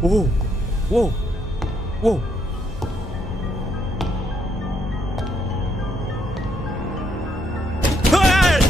Oh. Wow. Wow. Hei!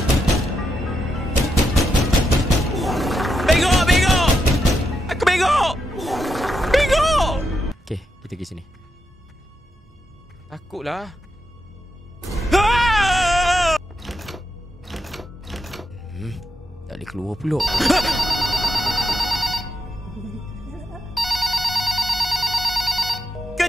Bengok, bengok! Aku bengok! Bengok! Okay, kita pergi sini. Takutlah. Ah! Hmm, tak boleh keluar pula.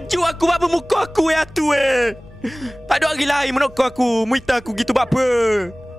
Keju aku apa muka aku ya tu eh. Tak ada lagi lain menokok aku. Muita aku gitu apa?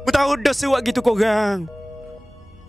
Mu tahu dah sewak gitu korang.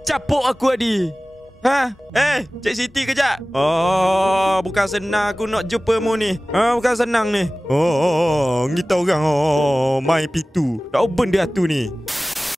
Capuk aku adi. Ha? Eh, Cik Siti kejap. Oh, bukan senang aku nak jumpa mu ni. Ha, bukan senang ni. Oh, oh, oh kita orang oh, main pitu. Tak open dia tu ni.